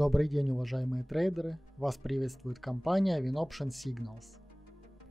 Добрый день, уважаемые трейдеры! Вас приветствует компания WinOption Signals.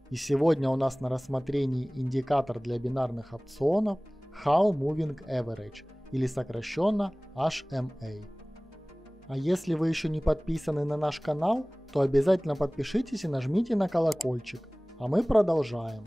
И сегодня у нас на рассмотрении индикатор для бинарных опционов How Moving Average или сокращенно HMA. А если вы еще не подписаны на наш канал, то обязательно подпишитесь и нажмите на колокольчик. А мы продолжаем.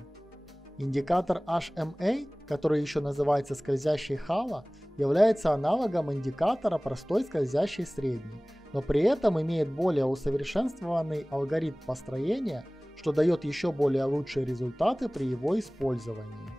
Индикатор HMA, который еще называется скользящий хала, является аналогом индикатора простой скользящей средней, но при этом имеет более усовершенствованный алгоритм построения, что дает еще более лучшие результаты при его использовании.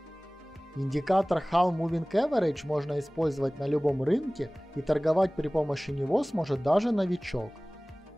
Индикатор How Moving Average можно использовать на любом рынке и торговать при помощи него сможет даже новичок.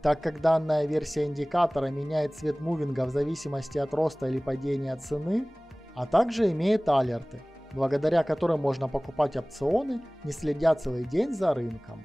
Так как данная версия индикатора меняет цвет мувинга в зависимости от роста или падения цены, а также имеет алерты, благодаря которым можно покупать опционы, не следя целый день за рынком.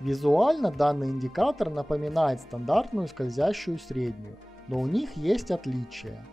Визуально данный индикатор напоминает стандартную скользящую среднюю, но у них есть отличия.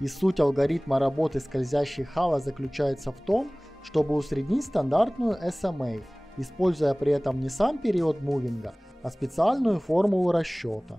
И суть алгоритма работы скользящей хала заключается в том, чтобы усреднить стандартную SMA, используя при этом не сам период мувинга, а специальную формулу расчета.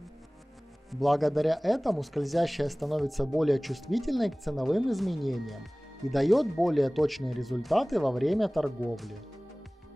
Благодаря этому скользящая становится более чувствительной к ценовым изменениям и дает более точные результаты во время торговли.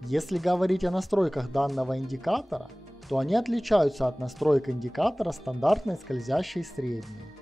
Если говорить о настройках данного индикатора, то они отличаются от настроек индикатора стандартной скользящей средней.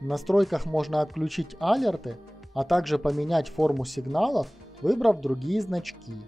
В настройках можно отключить алерты, а также поменять форму сигналов, выбрав другие значки.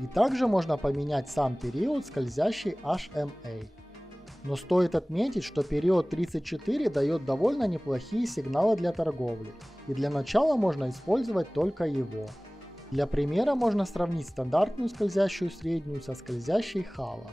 И также можно поменять сам период скользящей HMA. Но стоит отметить, что период 34 дает довольно неплохие сигналы для торговли, и для начала можно использовать только его. Для примера можно сравнить стандартную скользящую среднюю со скользящей хала.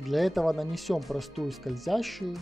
Для этого нанесем простую скользящую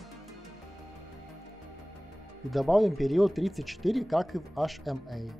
и добавим период 34, как и в HMA.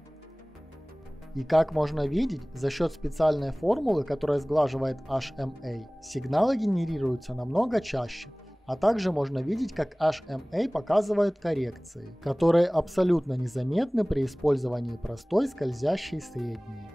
И как можно видеть, за счет специальной формулы, которая сглаживает HMA, сигналы генерируются намного чаще, а также можно видеть, как HMA показывает коррекции, которые абсолютно незаметны при использовании простой скользящей средней.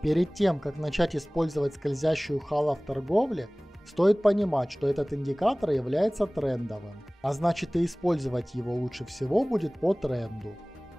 Перед тем, как начать использовать скользящую хала в торговле, стоит понимать, что этот индикатор является трендовым, а значит и использовать его лучше всего будет по тренду,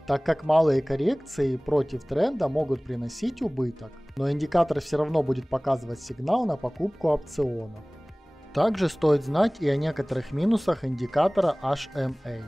так как малые коррекции против тренда могут приносить убыток, но индикатор все равно будет показывать сигнал на покупку опционов. Также стоит знать и о некоторых минусах индикатора HMA.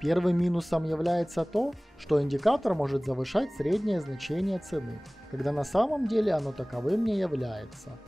Первым минусом является то, что индикатор может завышать среднее значение цены, когда на самом деле оно таковым не является.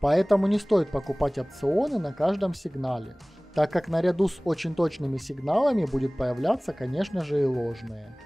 Поэтому не стоит покупать опционы на каждом сигнале, так как наряду с очень точными сигналами будет появляться, конечно же, и ложные.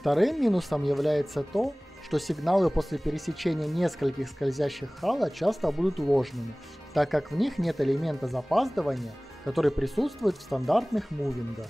Вторым минусом является то, что сигналы после пересечения нескольких скользящих хала часто будут ложными, так как в них нет элемента запаздывания, который присутствует в стандартных мувингах.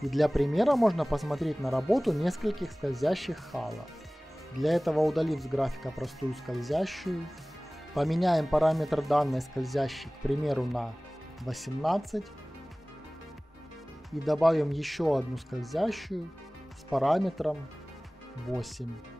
И для примера можно посмотреть на работу нескольких скользящих халов. Для этого удалив с графика простую скользящую, поменяем параметр данной скользящей, к примеру, на 18 и добавим еще одну скользящую с параметром 8.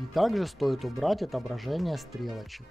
И также стоит убрать отображение стрелочек.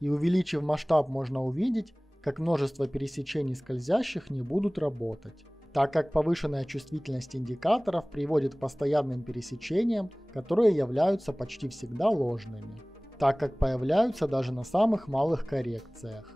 И увеличив масштаб можно увидеть, как множество пересечений скользящих не будут работать, так как повышенная чувствительность индикаторов приводит к постоянным пересечениям, которые являются почти всегда ложными, так как появляются даже на самых малых коррекциях.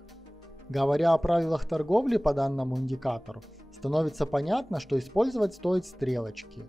Говоря о правилах торговли по данному индикатору, становится понятно, что использовать стоит стрелочки.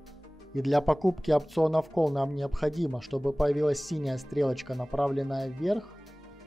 И для покупки опционов Call нам необходимо, чтобы появилась синяя стрелочка, направленная вверх,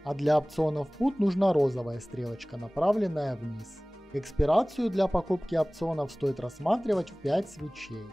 а для опционов Put нужна розовая стрелочка, направленная вниз. Экспирацию для покупки опционов стоит рассматривать в 5 свечей.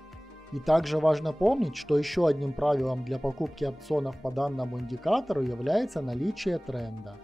И также важно помнить, что еще одним правилом для покупки опционов по данному индикатору является наличие тренда.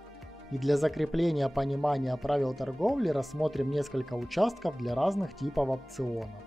И для закрепления понимания правил торговли рассмотрим несколько участков для разных типов опционов.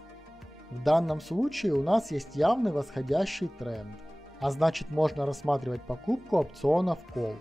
В данном случае у нас есть явный восходящий тренд, а значит можно рассматривать покупку опционов Call.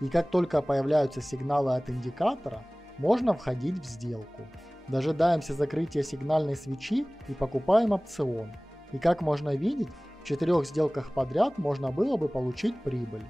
И как только появляются сигналы от индикатора, можно входить в сделку. Дожидаемся закрытия сигнальной свечи и покупаем опцион. И как можно видеть, в четырех сделках подряд можно было бы получить прибыль.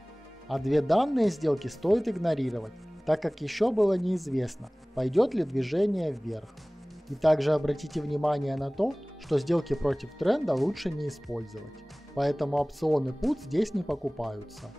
А две данные сделки стоит игнорировать, так как еще было неизвестно, пойдет ли движение вверх. И также обратите внимание на то, что сделки против тренда лучше не использовать. Поэтому опционы PUT здесь не покупаются.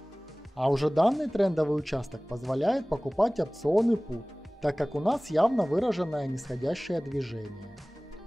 А уже данный трендовый участок позволяет покупать опционы PUT, так как у нас явно выраженное нисходящее движение.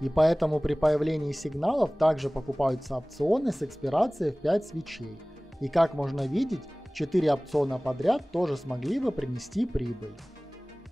И поэтому при появлении сигналов также покупаются опционы с экспирацией в 5 свечей. И как можно видеть, 4 опциона подряд тоже смогли бы принести прибыль.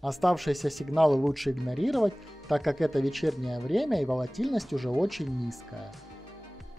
Оставшиеся сигналы лучше игнорировать, так как это вечернее время и волатильность уже очень низкая.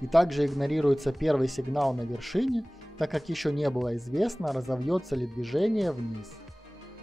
И также игнорируется первый сигнал на вершине, так как еще не было известно, разовьется ли движение вниз.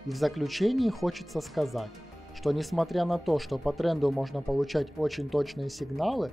И в заключении хочется сказать, что несмотря на то, что по тренду можно получать очень точные сигналы,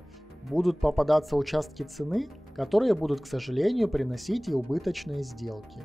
будут попадаться участки цены, которые будут, к сожалению, приносить и убыточные сделки.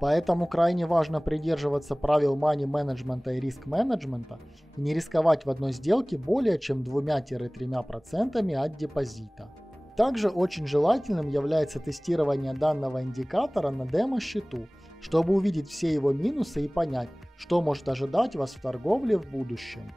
Поэтому крайне важно придерживаться правил money менеджмента и риск менеджмента и не рисковать в одной сделке более чем 2-3% от депозита. Также очень желательным является тестирование данного индикатора на демо-счету, чтобы увидеть все его минусы и понять, что может ожидать вас в торговле в будущем.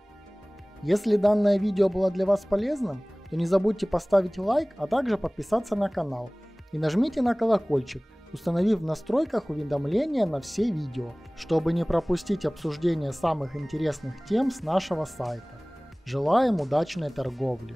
Если данное видео было для вас полезным, то не забудьте поставить лайк, а также подписаться на канал и нажмите на колокольчик, установив в настройках уведомления на все видео, чтобы не пропустить обсуждение самых интересных тем с нашего сайта. Желаем удачной торговли!